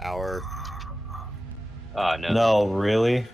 hour. Oh no. No, really?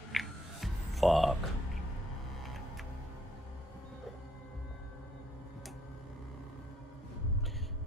Fuck.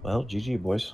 Well, GG, boys.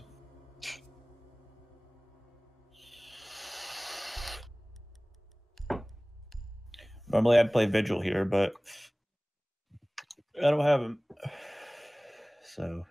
Normally I'd play Vigil here, but I don't have him. So,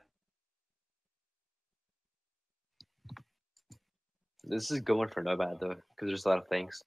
This is going for no bad though, because there's a lot of things.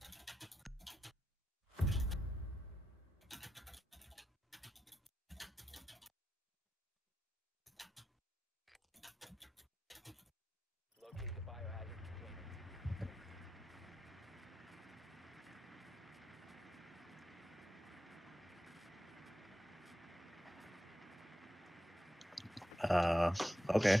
Uh, okay.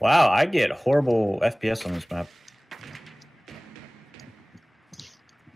Wow, I get horrible FPS on this map.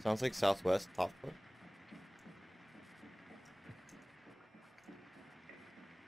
Sounds like southwest top foot.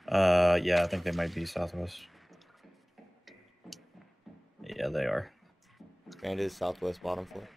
Uh, yeah, I think they might be southwest. Yeah, they are. Bandit is southwest bottom floor.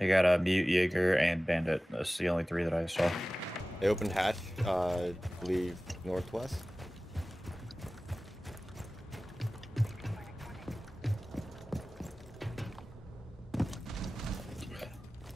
They got a Mute, Jaeger, and Bandit. That's the only three that I saw. They opened hatch, uh, I believe northwest.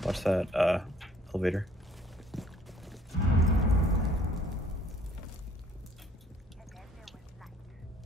Watch that uh, elevator?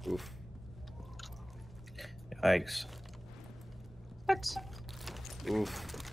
Oof. Yikes. What? Oof.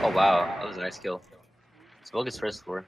Oh wow, that was a nice kill. Smoke is first floor.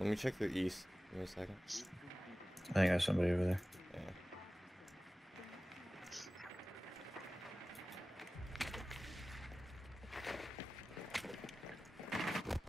Let me check the east. Give me a second. I think I have somebody over there. Yeah.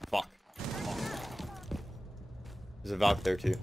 Fuck. There's a Valk there too.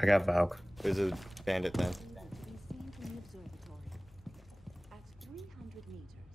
I got Valk. There's a bandit then.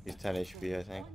He's 10 HP, I think.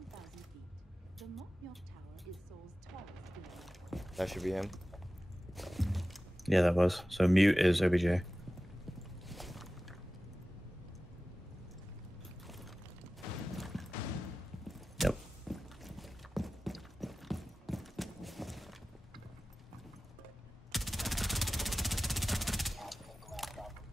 That should be him. Yeah, that was. So Mute is OBJ.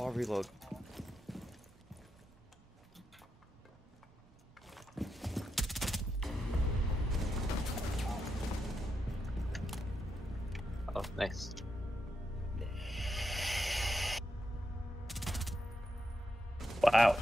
I'll reload. Oh, nice. Wow.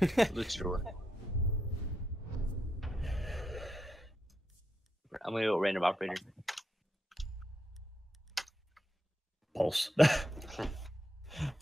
Luchador. I'm gonna go random operator. Pulse.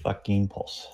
Fucking pulse.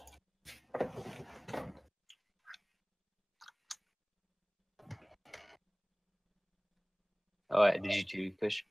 Oh, wait, did you do push?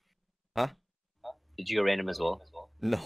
Huh? Did you go random as well? No.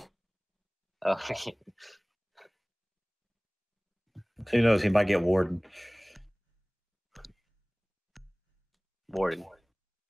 Oh, Who knows? He might get Warden. Warden.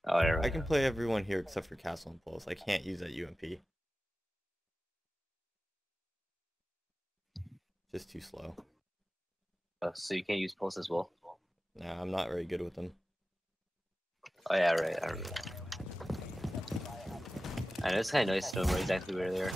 Oh, never I can play everyone here except for Castle and Pulse. I can't use that UMP. Just too slow. Oh, so you can't use pulse as well? Nah, I'm not very good with them. Oh yeah, right. I remember. I know it's kind of nice to know exactly where they are.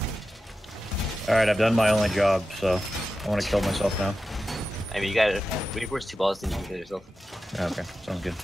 All right, I've done my only job, so I want to kill myself now. I mean, you got to when you force two balls, then you can kill yourself. Okay, sounds good.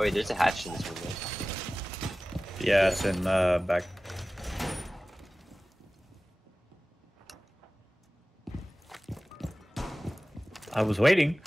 Oh wait, there's a hatch in this room. Right? Yeah, it's in uh, back. I was waiting.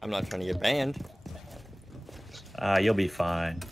I'm not trying to get banned. Uh, you'll be fine.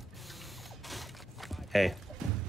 Hey.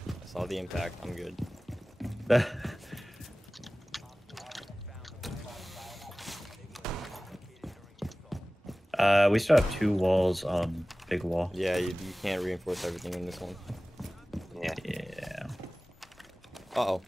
I saw the impact. I'm good. uh, we still have two walls on big wall. Yeah, you, you can't reinforce everything in this one. Yeah. Yeah. Uh oh.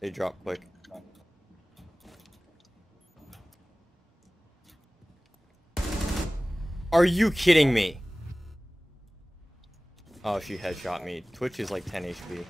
They drop quick. Are you kidding me? Oh, she headshot me. Twitch is like 10 HP.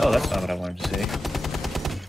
Oh, that's not what I wanted to see.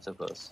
So close.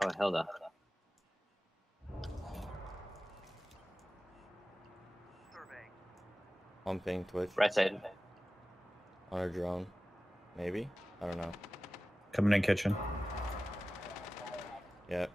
Oh, hell no. Pumping Twitch Right side. on a drone. Maybe? I don't know. Coming in kitchen. Yep.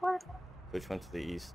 What? Twitch went to the east.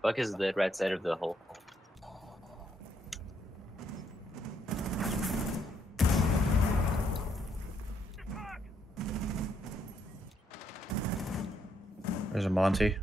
Buck is the right side of the hole. There's a Monty.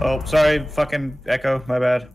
Oh, sorry, fucking Echo, my bad.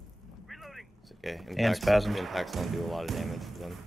It's okay. Impacts, spasms. impacts don't do a lot of damage to them.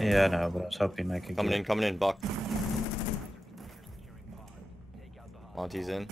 Yeah, no, but I was hoping I could Coming in, coming in, Buck. Monty's in.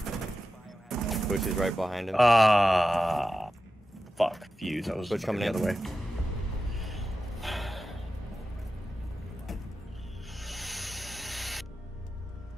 Twitch is right behind him. Ah, fuck, Fuze. I was looking coming the in. other way.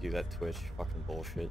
Do that Twitch fucking bullshit.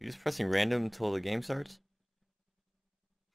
You just pressing random until the game starts?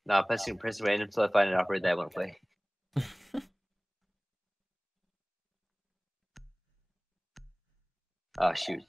Nah, pressing press random until I find an operator that I want to play. oh shoot.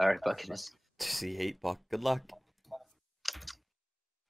Alright, fucking this. See hate Buck. Good luck.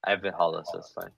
I have been hollow, so it's fine.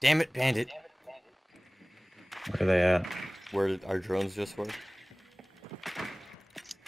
Damn it, Bandit. Where are they at? Where did our drones just were?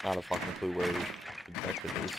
Not a fucking clue where the objective is.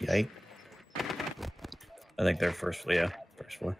Yike. I think they're first floor. Yeah, first floor.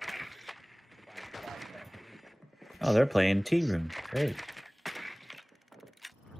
Oh, they're playing tea room. Great.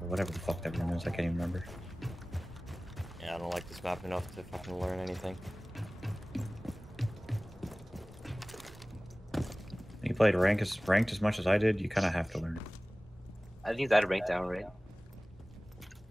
Or whatever the fuck that room is, I can't even remember. Yeah, I don't like this map enough to fucking learn anything. You played rank as ranked as much as I did. You kind of have to learn. I think it's out of rank down, right?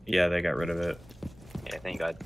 Yeah, they got rid of it. Yeah, thank god.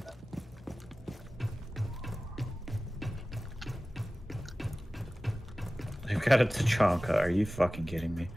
They've got a Tachanka. Are you fucking kidding me?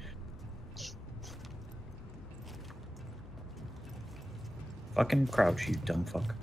Fucking crouch, you dumb fuck.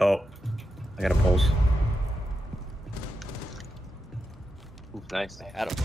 Oh, I got a pulse. Ooh, nice. I had Adam.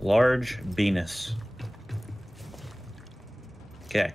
Large Venus. Okay.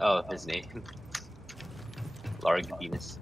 Oh, his name. Large Venus.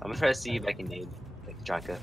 I'm gonna try to see if I can name like Chaka.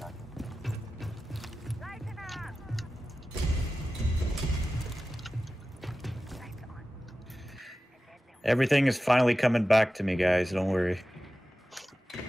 Everything is finally coming back to me, guys. Don't worry.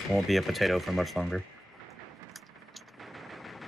Won't be a potato for much longer.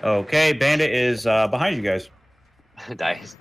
Okay, Bandit is uh, behind you guys. Dies.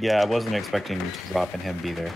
Yeah, I wasn't expecting to drop and him be there.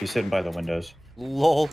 He's sitting by the windows. Lol.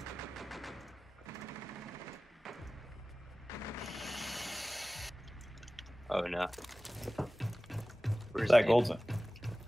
Oh no. Where's That gold's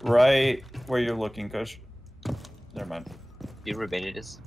right where you're looking, Kush. Never mind. Do you know where Bandit is?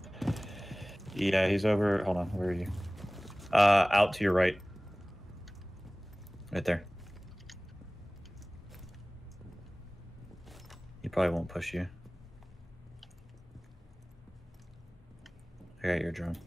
Yeah, he's over. Hold on, where are you? Uh, out to your right. Right there. He probably won't push you. I got your drone.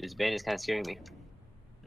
This Bandit's kind of scaring me.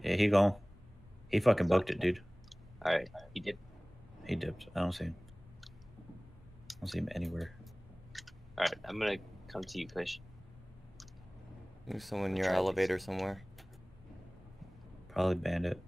Yeah, he gone. He fucking booked it, dude. Alright, he did. He dipped. I don't see him. I don't see him anywhere. Alright, I'm gonna come to you, Kush. There's someone in your Try this. elevator somewhere. Probably bandit.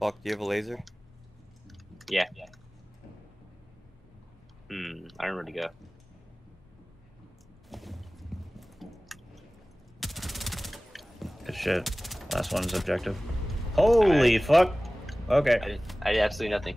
Fuck, do you have a laser? Yeah. yeah. Hmm, I don't know where to go. Good shit. Last one is objective. Holy fuck. Okay. I did, I did absolutely nothing.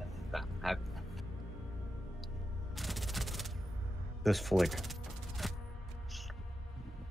I, This flick.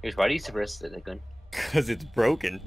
Here's why do you suppress the gun? Because it's broken.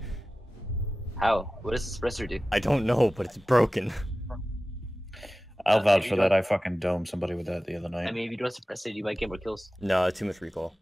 How? What does the suppressor do? I don't know, but it's broken. I'll Uh, vouch for that. I fucking domed somebody with that the other night. I mean, if you don't suppress it, you might get more kills. No, too much recoil.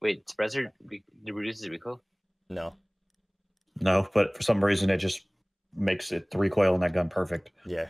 Wait, suppressor re- reduces recoil? No. no, but for some reason it just makes it the recoil in that gun perfect. Yeah.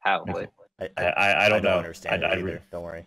How? Makes What? I, I I, I don't know. understand I, it I either. re- Don't worry.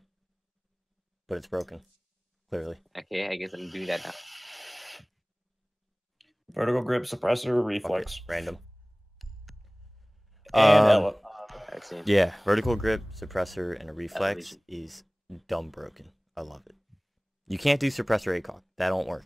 But it's broken. Clearly. Okay, I guess I'm doing that now. vertical grip suppressor Fuck it, reflex Random. And Um, ele- Alright, same. Yeah, vertical grip, suppressor, and a reflex Elevation. is dumb broken. I love it. You can't do suppressor ACOG. That don't work.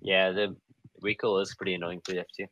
Yeah, the recoil is pretty annoying for the F2.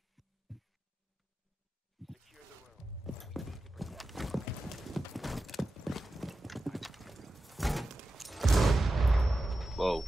Whoa.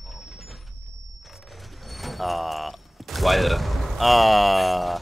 Uh, Why the? uh,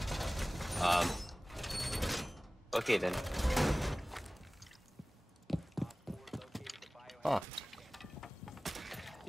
Um. Okay then. huh.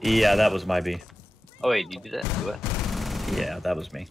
yeah, that was my B. Oh wait, did you did that? What? Yeah, that was me.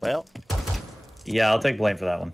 Well, Yeah, I'll take blame for that one.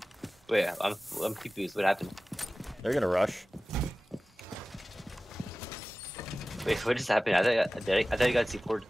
Wait, I'm I'm confused. What happened? they're gonna rush. Wait, what just happened? I thought I, I, I thought I got C4'd,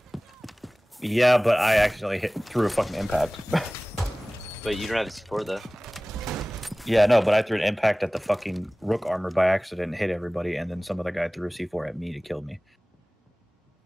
Yeah, but I accidentally hit threw a fucking impact. but you don't have a C4 though. yeah, no, but I threw an impact at the fucking rook armor by accident, and hit everybody, and then some other guy threw a C4 at me to kill me.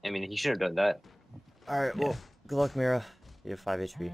I mean, he should have done that. All right. Well, good luck, Mira. You have five HP.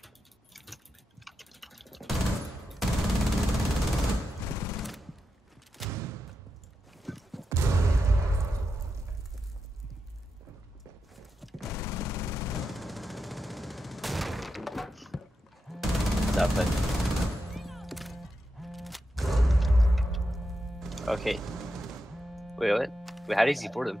Wait, what? Wait, how did he C4 them?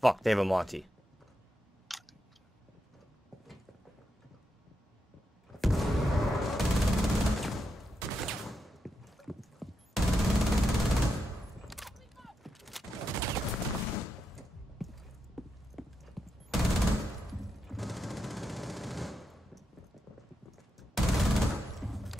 Fuck, they have a Monty.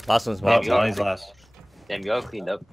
Last one's oh, mine. Yeah, Monty. you got- Johnny's last. Damn, you all cleaned up.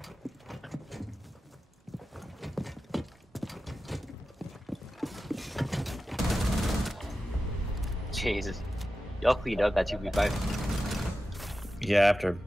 Jesus. Y'all cleaned up that 2v5. Yeah, after